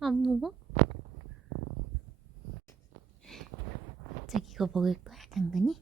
안 먹어? 저기 이거 먹을 거야, 당근이?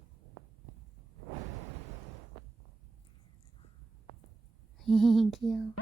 귀여워.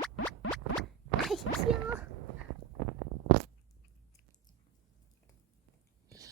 아이, 귀여워.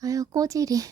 아유, 꼬질이.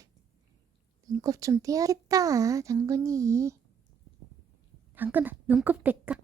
눈곱 좀 떼야겠다, 당근이. 당근아, 눈곱 뗄까?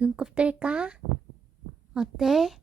눈곱 뗄까? 어때?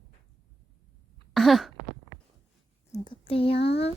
아, 눈곱 떼요.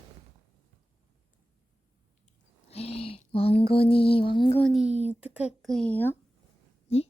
왕건이, 왕건이, 어떡할 거예요? 네?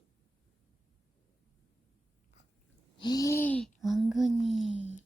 왕건이.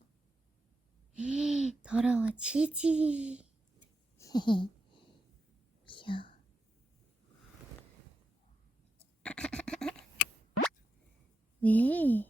더러워, 지지. 귀여워. 왜?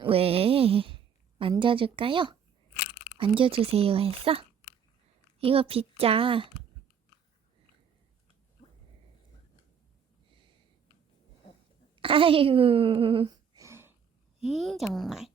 왜? 만져줄까요? 만져주세요 했어? 이거 빗자. 아이고. 이 정말.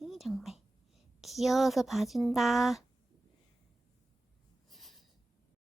이 정말. 귀여워서 봐준다.